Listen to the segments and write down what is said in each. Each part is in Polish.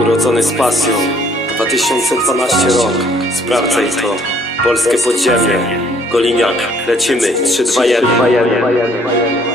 Urodzony z pasją. 2012 rok. Sprawdzaj to. Polskie podziemie. Goliniak Lecimy. 3, 2, 1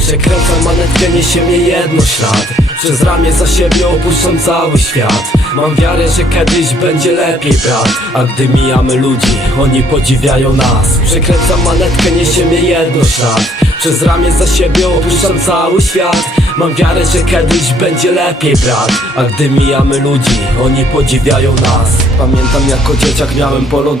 Przekręcam manetkę, niesie mnie jedno ślad. Przez ramię za siebie opuszczam cały świat. Mam wiarę, że kiedyś będzie lepiej, brat. A gdy mijamy ludzi, oni podziwiają nas. Przekręcam manetkę, niesie mnie jedno ślad Przez ramię za siebie opuszczam cały świat. Mam wiarę, że kiedyś będzie lepiej, brat. A gdy mijamy ludzi, oni podziwiają nas. Pamiętam jako dzieciak miałem polot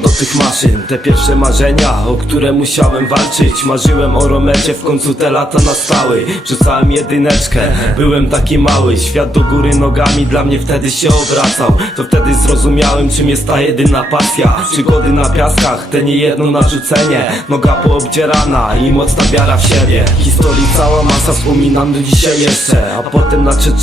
do tych maszyn. Te pierwsze marzenia, o które musiałem walczyć. Marzyłem o romecie, w końcu te lata nastały. Rzucałem jedyneczkę, byłem taki mały. Świat do góry nogami dla mnie wtedy się obracał. To wtedy zrozumiałem czym jest ta jedyna pasja. Przygody na piaskach, te niejedno narzucenie. Noga poobdzierana i mocna wiara w siebie. Historii cała masa, wspominam do dzisiaj jeszcze. A potem nadszedł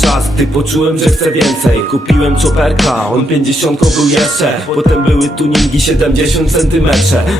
czas, gdy poczułem, że chcę więcej. Kupiłem czoperka, on 50 był jeszcze. Potem były tuningi 70 cm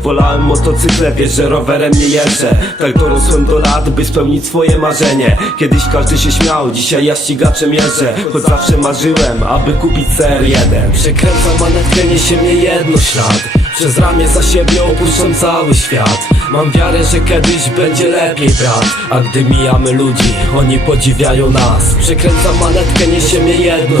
Wolałem motocykle, wiesz, że rowerem nie jeżdżę. Tak dorosłem do lat, by spełnić swoje marzenie. Kiedyś każdy się śmiał, dzisiaj ja ścigaczem jeżdżę. Choć zawsze marzyłem, aby kupić CR1 Przekręcam manetkę, niesie mnie jedno ślad przez ramię za siebie opuszczam cały świat. Mam wiarę, że kiedyś będzie lepiej, brat. A gdy mijamy ludzi, oni podziwiają nas. Przekręcam manetkę, niesie mnie jedno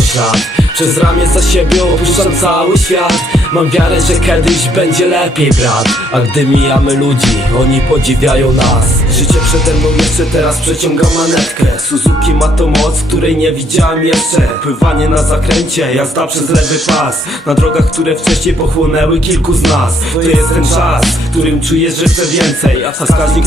ślad Przez ramię za siebie opuszczam cały świat. Mam wiarę, że kiedyś będzie lepiej, brat. A gdy mijamy ludzi, oni podziwiają nas. Życie przede mną jeszcze teraz przeciąga manetkę. Suzuki ma to moc, której nie widziałem jeszcze. Pływanie na zakręcie, jazda przez lewy pas. Na drogach, które wcześniej pochłonęły kilku z nas. To jest ten czas, którym czujesz, że chcę więcej. A wskaźnik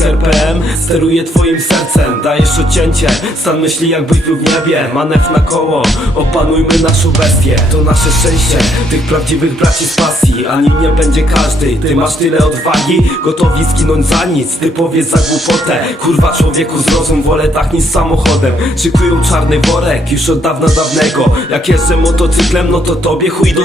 RPM steruje twoim sercem. Dajesz odcięcie, stan myśli jakbyś był w niebie. Manewr na koło, opanujmy naszą bestię To nasze szczęście, tych prawdziwych braci z pasji. A nim nie będzie każdy, ty masz tyle odwagi. Gotowi zginąć za nic, ty powiedz za głupotę. Kurwa człowieku zrozum, wolę tak niż samochodem. Szykują czarny worek, już od dawna dawnego. Jak jeżdżę motocyklem, no to tobie chuj do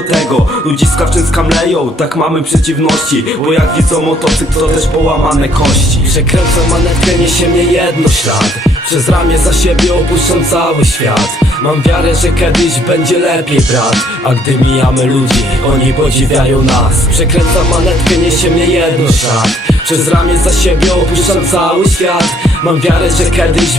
tego. Ludziska wczym skamleją, tak mamy przeciwności. Bo jak widzą motocykl, to też połamane kości. Przekręcam manetkę, niesie mnie jedno ślad. Przez ramię za siebie opuszczam cały świat. Mam wiarę, że kiedyś będzie lepiej, brat. A gdy mijamy ludzi, oni podziwiają nas. Przekręcam manetkę, niesie mnie jedno ślad Przez ramię za siebie opuszczam cały świat. Mam wiarę, że kiedyś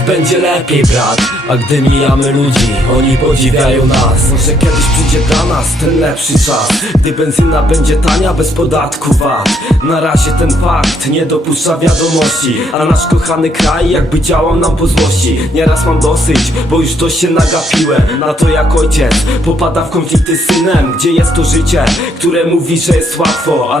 będzie lepiej, brat. A gdy mijamy ludzi, oni podziwiają nas. Może kiedyś przyjdzie dla nas ten lepszy czas. Gdy benzyna będzie tania bez podatku VAT Na razie ten fakt nie dopuszcza wiadomości. A nasz kochany kraj jakby działał nam po złości. Nieraz mam dosyć, bo już dość się nagapiłem. Na to jak ojciec popada w konflikty z synem. Gdzie jest to życie, które mówi, że jest łatwo? A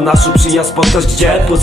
naszą przyjaźń spotkasz gdzie? Pod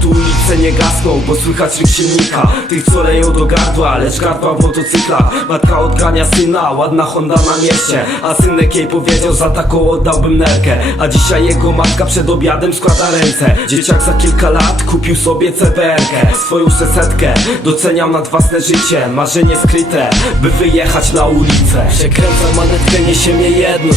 Tu ulice nie gasną, bo słychać ryk silnika. Tych co leją do gardła, lecz gardła w motocyklach Matka odgania syna, ładna Honda na mieście. A synek jej powiedział, za taką oddałbym nerkę. A dzisiaj jego matka przed obiadem składa ręce. Dzieciak za kilka lat kupił sobie CBR-kę Swoją sesetkę doceniam nad własne życie. Marzenie skryte, by wyjechać na ulicę. Przekręcam manetkę, niesie mnie jedno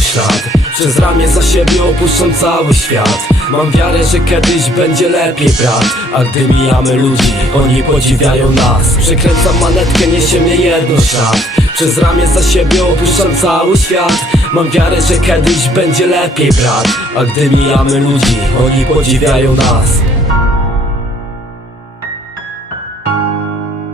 ślad. Przez ramię za siebie opuszczam cały świat. Mam wiarę, że kiedyś będzie lepiej, brat A gdy mijamy ludzi, oni podziwiają nas. Przekręcam manetkę, niesie mnie jedno ślad Przez ramię za siebie opuszczam cały świat. Mam wiarę, że kiedyś będzie lepiej, brat A gdy mijamy ludzi, oni podziwiają nas